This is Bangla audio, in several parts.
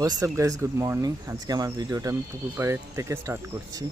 হোয়াটসঅ্যাপ গাইজ গুড মর্নিং আজকে আমার ভিডিওটা আমি পুকুর পাড়ের থেকে স্টার্ট করছি।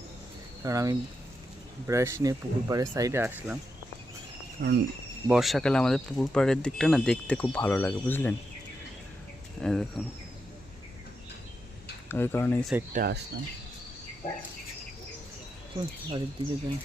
কারণ আমি ব্রাশ নিয়ে পুকুর পাড়ের সাইডে আসলাম। কারণ বর্ষাকালে আমাদের পুকুর পাড়ের দিকটা না দেখতে খুব ভালো লাগে, বুঝলেন? দেখুন। ওই কারণে এই সাইডটা আসলাম। বাড়ির দিকে যাই।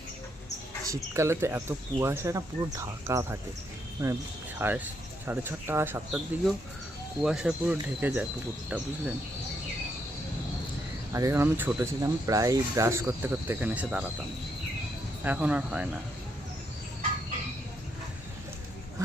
শীতকালে তো এত কুয়াশা না, পুরো ঢাকা থাকে। মানে সাড়ে সাড়ে ছটা, সাতটার দিকেও কুয়াশায় পুরো ঢেকে যায় পুকুরটা, বুঝলেন? আগে আমি ছোটো ছিলাম, প্রায় ব্রাশ করতে করতে এখানে এসে দাঁড়াতাম। এখন আর হয় না।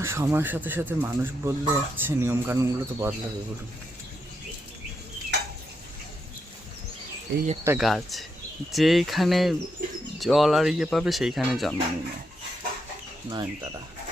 সময়ের সাথে সাথে মানুষ বদলে যাচ্ছে নিয়মকানুনগুলো তো বদলাবে বলুন। এই একটা গাছ যেখানে জল আর ইয়ে পাবে, সেইখানে জন্ম নেয়। নয়নতারা।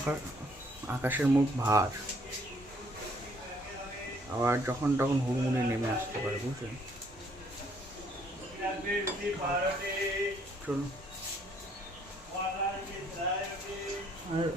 আকা- আকাশের মুখ ভার। আবার যখন তখন হুড়মুড়ে নেমে আসতে পারে, বুঝলেন? আর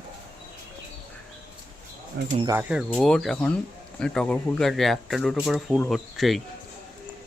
এখন গাছের রোজ এখন, এই টগর ফুল গাছে একটা, দুটো করে ফুল হচ্ছেই।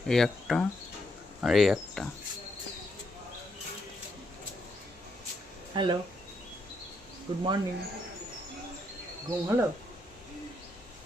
এই একটা আর এই একটা। হ্যালো। গুড মর্নিং ঘুম হলো?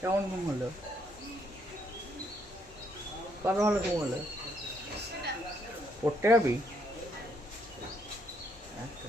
কেমন ঘুম হলো? কবে হলো ঘুম হলো? পড়তে যাবি? আচ্ছা।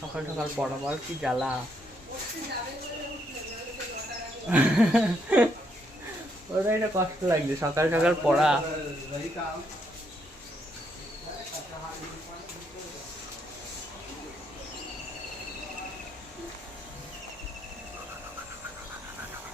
সকাল সকাল পড়াবো আর কি জ্বালা? ওটাই একটা কষ্ট লাগছে, সকাল সকাল পড়া।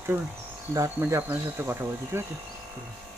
চলুন, দাঁত মেজে আপনার সাথে কথা বলছি ঠিক আছে?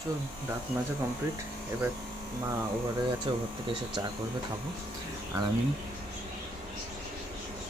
চলুন, দাঁত মাজা কমপ্লিট এবার মা ওভারে গেছে ওভার থেকে এসে চা করবে, খাব। আর আমি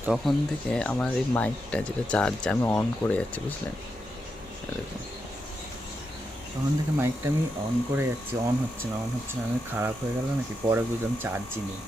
তখন থেকে আমার এই মাইকটা যেটা চার্জ আমি অন করে যাচ্ছি, বুঝলেন? তখন থেকে মাইকটা আমি অন করে যাচ্ছি অন হচ্ছে না অন হচ্ছে না আমি খারাপ হয়ে গেল নাকি? পরে বুঝলাম চার্জই নেই।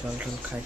জল টল খাই।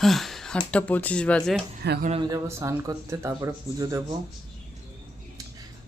হ্যাঁ, আটটা পঁচিশ বাজে এখন আমি যাব স্নান করতে তারপরে পুজো দেব।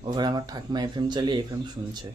ওখানে আমার ঠাকমা এফ এম চালিয়ে এফ এম শুনছে।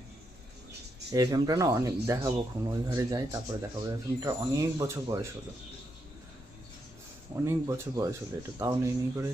এফ এমটা না অনেক দেখাবো খুন ওই ঘরে যাই তারপরে দেখাবো। এফ এমটা অনেক বছর বয়স হলো। অনেক বছর বয়স হলো এটা তাও নেই নেই করে।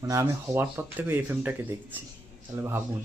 মানে আমি হওয়ার পর থেকে এফ এমটাকে দেখছি তাহলে ভাবুন।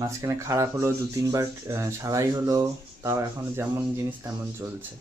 মাঝখানে খারাপ হলো দু তিনবার সারাই হলো তাও এখন যেমন জিনিস তেমন চলছে।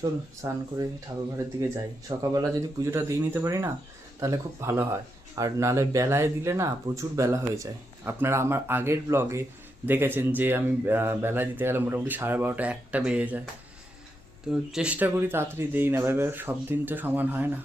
চল, স্নান করে ঠাকুর ঘরের দিকে যাই। সকালবেলা যদি পুজোটা দিয়ে নিতে পারি না, তাহলে খুব ভালো হয়। আর নালে বেলায় দিলে না, প্রচুর বেলা হয়ে যায়। আপনারা আমার আগের ব্লগে দেখেছেন যে আমি বেলা দিতে গেলে মোটামুটি সাড়ে বারোটা একটা বেজে যায়। তো চেষ্টা করি তাড়াতাড়ি দেই না ভাবে সব দিন তো সমান হয় না।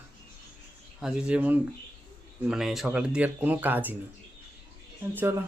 আজকে যেমন মানে সকালের দিকে আর কোনো কাজই নেই। চলো,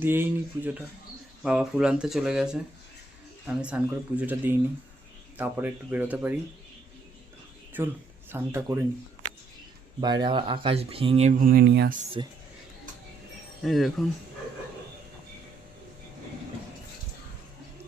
দিয়েই নি পুজোটা। বাবা ফুল আনতে চলে গেছে। আমি স্নান করে পুজোটা দিই নি তারপরে একটু বেরোতে পারি। চল, স্নানটা করে নি। বাইরে আবার আকাশ ভেঙে ভুঙে নিয়ে আসছে। এই দেখুন।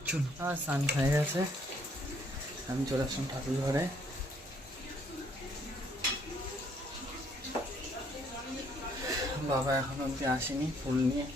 চল আর স্নান হয়ে গেছে। আমি চলে আসলাম ঠাকুর ঘরে। বাবা এখন অব্দি আসেনি ফুল নিয়ে।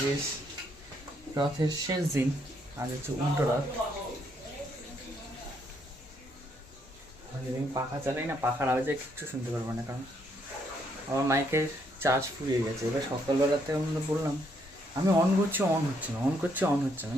আজ রথের শেষ দিন, আজ হচ্ছে উল্টো রথ। পাখা চালাই না? পাখার আওয়াজে কিচ্ছু শুনতে পারব না, কারণ আমার মাইকের চার্জ ফুরিয়ে গেছে। এবার সকালবেলাতে আমরা বললাম, আমি অন করছি অন হচ্ছে না অন করছি অন হচ্ছে না।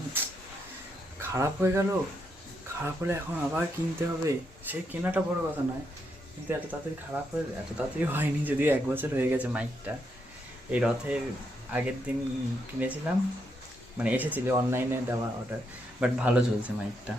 খারাপ হয়ে গেল, খারাপ হলে এখন আবার কিনতে হবে। সে কেনাটা বড় কথা নয়, কিন্তু এত তাড়াতাড়ি খারাপ হয়ে, এত তাড়াতাড়ি হয়নি, যদিও এক বছর হয়ে গেছে মাইকটা। এই রথের আগের দিন কিনেছিলাম। মানে এসেছিল অনলাইনে দেওয়া অর্ডার বাট ভালো চলছে মাইকটা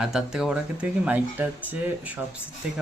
আর তার থেকে বড় ক্ষেত্রে কি মাইকটা হচ্ছে শপসের থেকে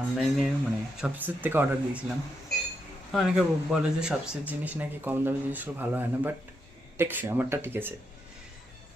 অনলাইনে মানে শপসের থেকে অর্ডার দিয়েছিলাম। অনেকে বলে যে শপসের জিনিস নাকি কম দামের জিনিসগুলো ভালো হয় না বাট টেকসই, আমারটা টিকেছে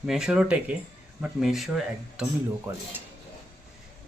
মেশোরও টেকে বাট মেশোর একদমই লো কোয়ালিটি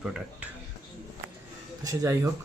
প্রোডাক্ট সে যাই হোক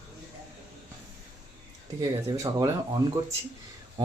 ঠিক আছে এবার সকালবেলা অন করছি।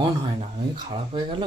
অন হয় না। আমি খারাপ হয়ে গেল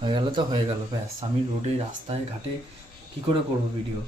হয়ে গেল তো হয়ে গেল, ব্যাস। আমি রোডে, রাস্তায়, ঘাটে কী করে করব ভিডিও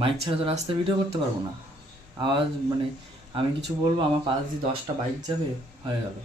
মাইক ছাড়া তো রাস্তায় ভিডিও করতে পারব না। আওয়াজ মানে আমি কিছু বলব, আমার পাশ দিয়ে দশটা বাইক যাবে, হয়ে গেল।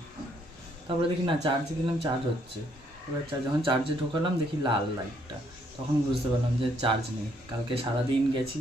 তারপরে দেখি না চার্জে দিলাম চার্জ হচ্ছে। এবার যখন চার্জে ঢোকালাম, দেখি লাল লাইটটা তখন বুঝতে পারলাম যে চার্জ নেই। কালকে সারাদিন গেছি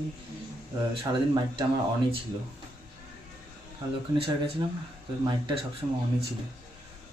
সারাদিন মাইকটা আমার অনই ছিল। কাল দক্ষিণেশ্বর গেছিলাম, তো মাইকটা সবসময় অনই ছিল।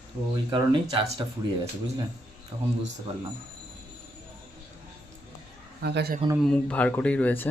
তো ওই কারণেই চার্জটা ফুরিয়ে গেছে বুঝলেন তখন বুঝতে পারলাম। আকাশ এখনও মুখ ভার করেই রয়েছে।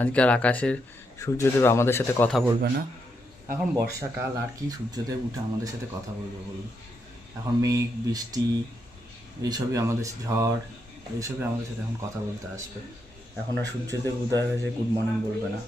আজকে আকাশের সূর্যদেব আমাদের সাথে কথা বলবে না। এখন বর্ষাকাল, আর কি সূর্যদেব উঠে আমাদের সাথে কথা বলবে বলুন? এখন মেঘ, বৃষ্টি, এইসবই আমাদের ঝড়, এইসবই আমাদের সাথে এখন কথা বলতে আসবে। এখন আর সূর্যদেব উদয় হয়েছে গুড মর্নিং বলবে না।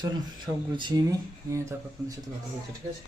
চলুন, সব গুছিয়ে নিই, নিয়ে তারপর আপনাদের সাথে কথা বলছি, ঠিক আছে?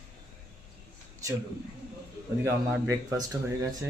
চলুন ওদিকে আমার ব্রেকফাস্টও হয়ে গেছে।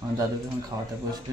আমার দাদু যখন খাওয়াতে বসবে।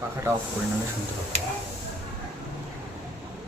পাখাটা অফ করে নাহলে শুনতে পাবো।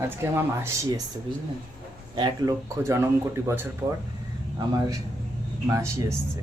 আজকে আমার মাসি এসছে বুঝলেন এক লক্ষ জনম কোটি বছর পর আমার মাসি এসছে।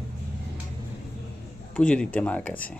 পুজো দিতে মার কাছে।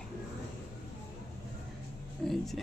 এই যে।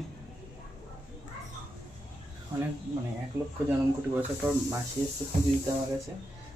অনেক মানে এক লক্ষ জনম কোটি বছর পর মাসি এসছে পুজো দিতে আমার কাছে।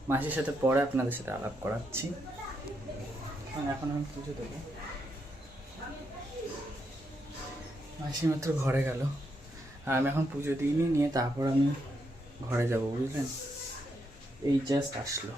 মাসির সাথে পরে আপনাদের সাথে আলাপ করাচ্ছি। এখন আমি পুজো দেবো। মাসি মাত্র ঘরে গেল। আর আমি এখন পুজো দিইনি, নিয়ে তারপর আমি ঘরে যাব, বুঝলেন? এই জাস্ট আসলো।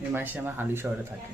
এই মাসি আমার হালি শহরে থাকে।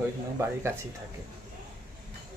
ওইখানে বাড়ির কাছেই থাকে।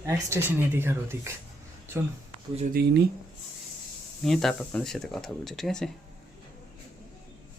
এক স্টেশন এদিক আর ওদিক। চল পুজো দিইনি, নিয়ে তারপর আপনাদের সাথে কথা বলছি, ঠিক আছে?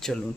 চলুন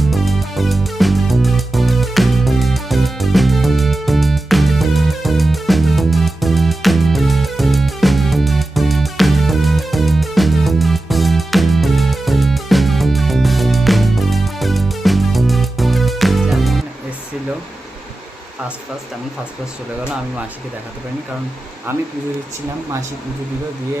ফার্স্ট ফার্স্ট তেমন ফার্স্ট ফার্স্ট চলে গেলো, আমি মাসিকে দেখাতে পারিনি, কারণ আমি পুজো দিচ্ছিলাম, মাসি পুজো দিল, দিয়ে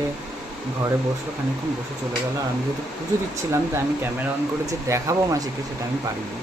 ঘরে বসল, খানিকক্ষণ বসে চলে গেলো, আর আমি যেহেতু পুজো দিচ্ছিলাম, তাই আমি ক্যামেরা অন করে যে দেখাবো মাসিকে, সেটা আমি পারিনি।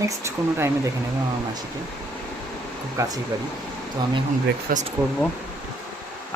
নেক্সট কোনো টাইমে দেখে নেব আমার মাসিকে, খুব কাছেই পারি তো আমি এখন ব্রেকফাস্ট করব,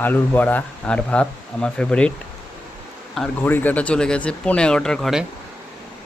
আলুর বড়া আর ভাত, আমার ফেভারিট আর ঘড়ির কাটা চলে গেছে, পৌনে এগারোটার ঘরে।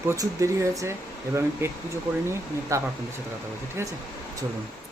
প্রচুর দেরি হয়েছে এবার আমি পেট পুজো করে নিয়ে তারপর আপনাদের সাথে কথা বলছি ঠিক আছে? চলুন।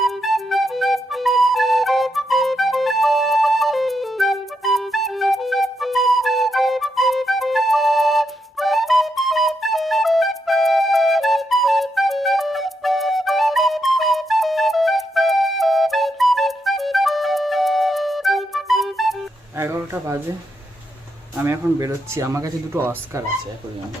এখন বেরোচ্ছি। আমার কাছে দুটো অস্কার আছে অ্যাকোরিয়ামে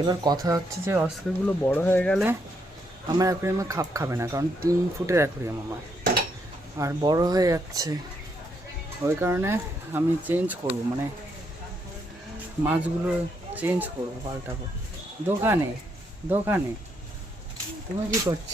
এবার কথা হচ্ছে যে অস্কারগুলো বড় হয়ে গেলে আমার অ্যাকোরিয়ামে খাপ খাবে না, কারণ তিন ফুটের অ্যাকোরিয়াম আমার। আর বড় হয়ে যাচ্ছে। ওই কারণে আমি চেঞ্জ করব মানে মাছগুলো চেঞ্জ করব, পাল্টাবো। দোকানে দোকানে। তুমি কি করছ?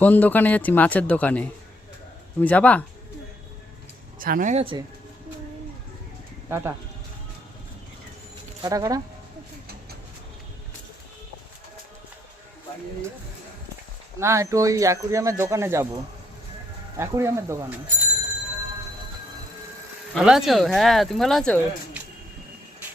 কোন দোকানে যাচ্ছি? মাছের দোকানে। তুমি যাবা? ছান হয়ে গেছে? টাটা। টাটা করা। না, একটু ওই অ্যাকুরিয়ামের দোকানে যাব। অ্যাকুরিয়ামের দোকানে। ভালো আছো? হ্যাঁ তুমি ভালো আছো?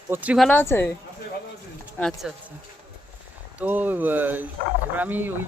পত্রী ভালো আছে? আচ্ছা আচ্ছা। তো এবার আমি ওই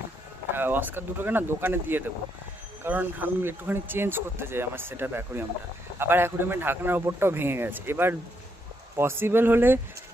অস্কার দুটোকে না দোকানে দিয়ে দেবো। কারণ আমি একটুখানি চেঞ্জ করতে চাই আমার সেট আপ অ্যাকোরিয়ামটা আবার অ্যাকোরিয়ামের ঢাকনার ওপরটাও ভেঙে গেছে। এবার পসিবল হলে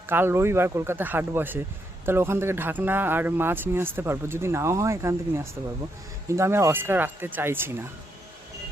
কাল রবিবার কলকাতায় হাট বসে, তাহলে ওখান থেকে ঢাকনা আর মাছ নিয়ে আসতে পারব। যদি নাও হয়, এখান থেকে নিয়ে আসতে পারব। কিন্তু আমি আর অস্কার রাখতে চাইছি না।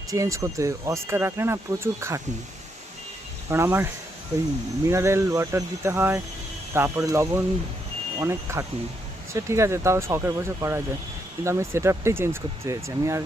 চেঞ্জ করতে অস্কার রাখলে না প্রচুর খাটনি। কারণ আমার ওই মিনারেল ওয়াটার দিতে হয়, তারপরে লবণ অনেক খাটনি। সে ঠিক আছে, তাও শখের বসে করা যায়। কিন্তু আমি সেট আপটাই চেঞ্জ করতে চাইছি। আমি আর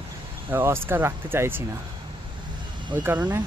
অস্কার রাখতে চাইছি না। ওই কারণে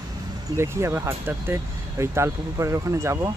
দেখি আবার হাঁটতে হাঁটতে ওই তালপুকুর পাড়ের ওখানে যাব,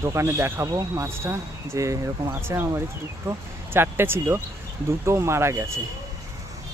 দোকানে দেখাবো মাছটা, যে এরকম আছে আমার বাড়িতে দুটো, চারটে ছিল, দুটো মারা গেছে।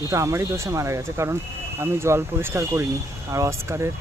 দুটো আমারই দোষে মারা গেছে, কারণ আমি জল পরিষ্কার করিনি, আর অস্কারের,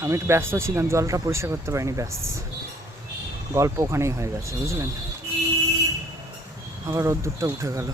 আমি একটু ব্যস্ত ছিলাম, জলটা পরিষ্কার করতে পারিনি, ব্যাস। গল্প ওখানেই হয়ে গেছে, বুঝলেন? আবার রোদ্দুরটা উঠে গেল।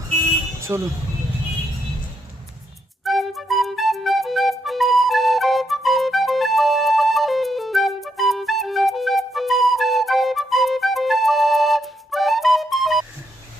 চলুন।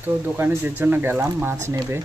তো দোকানে যে জন্য গেলাম, মাছ নেবে।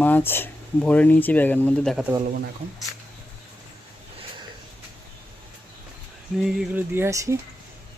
মাছ ভরে নিয়েছি, ব্যাগের মধ্যে দেখাতে পারব না এখন। নিয়ে এগুলো দিয়ে আসি।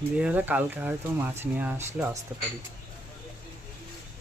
দিয়ে হলে কালকে হয়তো মাছ নিয়ে আসলে আসতে পারি।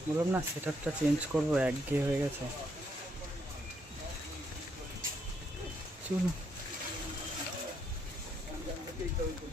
বললাম না সেট আপটা চেঞ্জ করব একঘেয়ে হয়ে গেছে। চলুন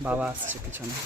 বাবা আসছে পিছনে।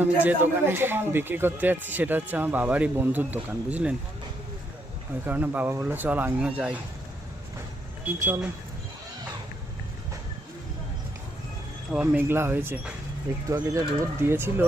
আমি যে দোকানে বিক্রি করতে যাচ্ছি, সেটা হচ্ছে আমার বাবারই বন্ধুর দোকান, বুঝলেন? ওই কারণে বাবা বলল, চল, আমিও যাই। চলো। আবার মেঘলা হয়েছে। একটু আগে যে রোদ দিয়েছিল,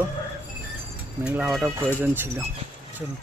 মেঘলা হওয়াটা প্রয়োজন ছিল। চলুন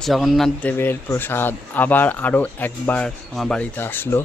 জগন্নাথ দেবের প্রসাদ আবার আরও একবার আমার বাড়িতে আসলো।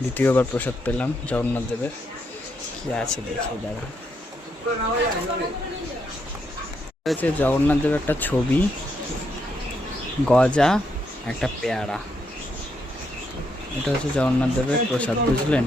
দ্বিতীয়বার প্রসাদ পেলাম জগন্নাথ দেবের। কি আছে দেখি দাঁড়া হচ্ছে জগন্নাথ দেবের একটা ছবি, গজা, একটা পেয়ারা। এটা হচ্ছে জগন্নাথ দেবের প্রসাদ, বুঝলেন?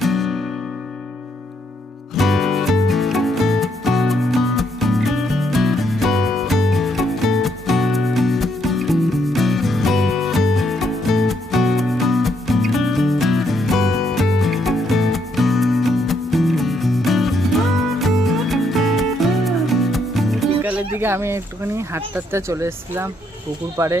বিকালের দিকে আমি একটুখানি হাঁটতে হাঁটতে চলে এসেছিলাম পুকুর পাড়ে।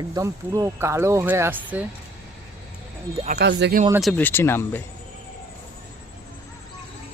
একদম পুরো কালো হয়ে আসছে। আকাশ দেখেই মনে হচ্ছে বৃষ্টি নামবে।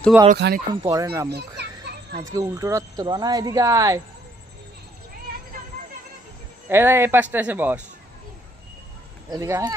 তবু আরও খানিকক্ষণ পরে নামুক। আজকে উল্টো রাত না এদিকে আয়। এই রে, এই পাশটা এসে বস। এদিকে আয়।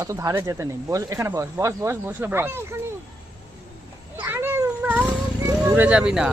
অত ধারে যেতে নেই। বস এখানে বস বস বস বসলে বস। দূরে যাবি না।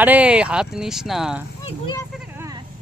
আরে হাত নিস না।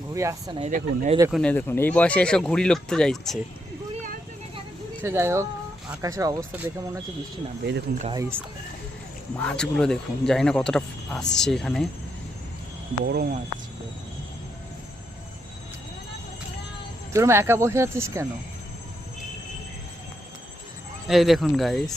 ঘুড়ি আসছে না এই দেখুন এই দেখুন এই দেখুন। এই বয়সে এসব ঘুড়ি লুপ্তে যাইছে সে যাই হোক আকাশের অবস্থা দেখে মনে হচ্ছে বৃষ্টি না এই দেখুন গাইস মাছগুলো দেখুন। জানি না কতটা আসছে এখানে। বড় মাছ। এরকম একা বসে আছিস কেন? এই দেখুন গাইস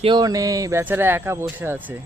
কেউ নেই বেচারা একা বসে আছে।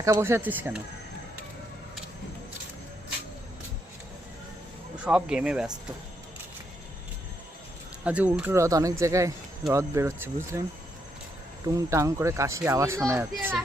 একা বসে আছিস কেন? সব গেমে ব্যস্ত। আজ উল্টো রথ অনেক জায়গায় রথ বেরোচ্ছে বুঝলেন টুং টাং করে কাশি আওয়াজ শোনা যাচ্ছে।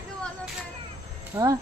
হ্যাঁ?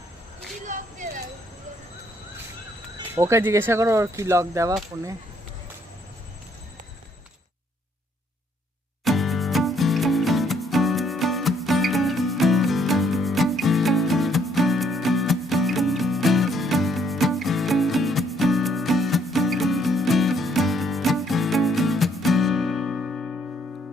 ওকে জিজ্ঞাসা করো ওর কি লক দেওয়া ফোনে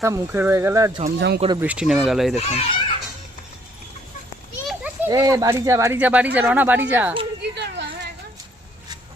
কথা মুখে রয়ে গেল আর ঝমঝম করে বৃষ্টি নেমে গেল, এই দেখুন। এ, বাড়ি যা বাড়ি যা বাড়ি যা, রনা, বাড়ি যা।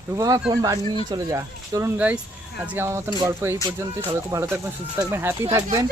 রূপমা, ফোন বাড়ি নিয়ে চলে যা। চলুন গাইস আজকে আমার মতন গল্প এই পর্যন্তই। সবাই খুব ভালো থাকবেন, সুস্থ থাকবেন হ্যাপি থাকবেন।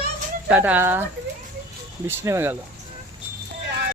টাটা। বৃষ্টি নেমে গেল।